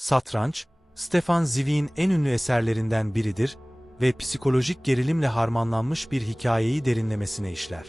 Satranç, Stefan Zweig'in en ünlü eserlerinden biridir ve psikolojik gerilimle harmanlanmış bir hikayeyi derinlemesine işler.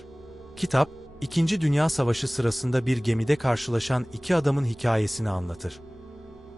Kitap, İkinci Dünya Savaşı sırasında bir gemide karşılaşan iki adamın hikayesini anlatır.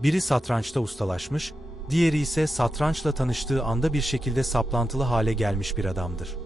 Biri satrançta ustalaşmış, diğeri ise satrançla tanıştığı anda bir şekilde saplantılı hale gelmiş bir adamdır.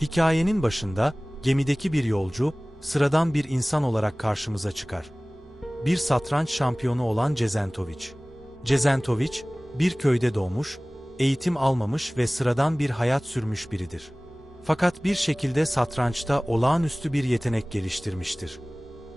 Hikayenin başında, gemideki bir yolcu, sıradan bir insan olarak karşımıza çıkar. Bir satranç şampiyonu olan Cezentoviç. Cezentoviç, bir köyde doğmuş, eğitim almamış ve sıradan bir hayat sürmüş biridir. Fakat bir şekilde satrançta olağanüstü bir yetenek geliştirmiştir.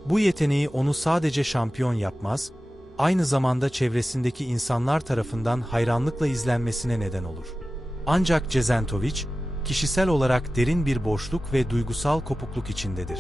Bu yeteneği onu sadece şampiyon yapmaz, aynı zamanda çevresindeki insanlar tarafından hayranlıkla izlenmesine neden olur. Ancak Cezentoviç, kişisel olarak derin bir boşluk ve duygusal kopukluk içindedir.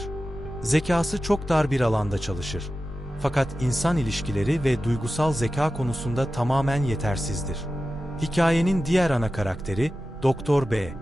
Zekası çok dar bir alanda çalışır. Fakat insan ilişkileri ve duygusal zeka konusunda tamamen yetersizdir. Hikayenin diğer ana karakteri, Doktor B.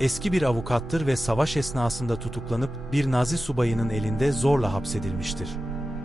Eski bir avukattır ve savaş esnasında tutuklanıp bir Nazi subayının elinde zorla hapsedilmiştir.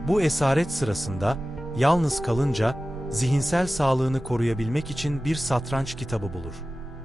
Bu esaret sırasında, yalnız kalınca, zihinsel sağlığını koruyabilmek için bir satranç kitabı bulur.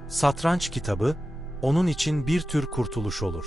Satranç kitabı, onun için bir tür kurtuluş olur.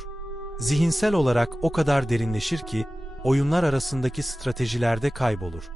Zihinsel olarak o kadar derinleşir ki, oyunlar arasındaki stratejilerde kaybolur.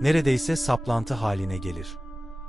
Neredeyse saplantı haline gelir.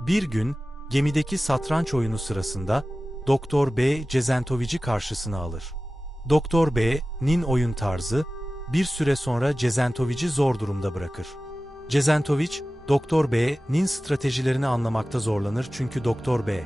Bir gün, gemideki satranç oyunu sırasında, Doktor B. Cezentovic'i karşısına alır. Doktor B.'nin oyun tarzı, bir süre sonra Cezentovic'i zor durumda bırakır. Cezentovic, Doktor B.'nin stratejilerini anlamakta zorlanır çünkü Doktor B.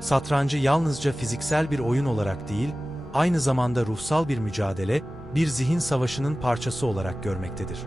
Satrancı yalnızca fiziksel bir oyun olarak değil, aynı zamanda ruhsal bir mücadele, bir zihin savaşının parçası olarak görmektedir.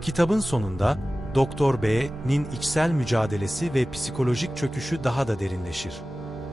Kitabın sonunda, Doktor B.'nin içsel mücadelesi ve psikolojik çöküşü daha da derinleşir.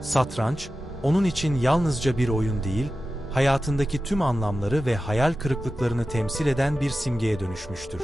Satranç, onun için yalnızca bir oyun değil, hayatındaki tüm anlamları ve hayal kırıklıklarını temsil eden bir simgeye dönüşmüştür.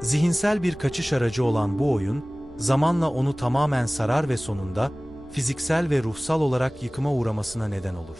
Zihinsel bir kaçış aracı olan bu oyun, zamanla onu tamamen sarar ve sonunda, fiziksel ve ruhsal olarak yıkıma uğramasına neden olur.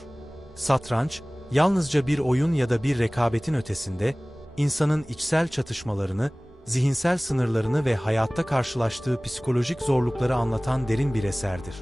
Satranç, yalnızca bir oyun ya da bir rekabetin ötesinde, insanın içsel çatışmalarını, zihinsel sınırlarını ve hayatta karşılaştığı psikolojik zorlukları anlatan derin bir eserdir.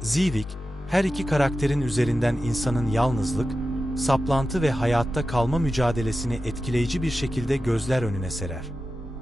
Zivik, her iki karakterin üzerinden insanın yalnızlık, saplantı ve hayatta kalma mücadelesini etkileyici bir şekilde gözler önüne serer.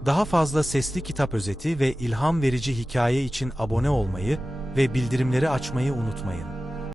Daha fazla sesli kitap özeti ve ilham verici hikaye için abone olmayı ve bildirimleri açmayı unutmayın.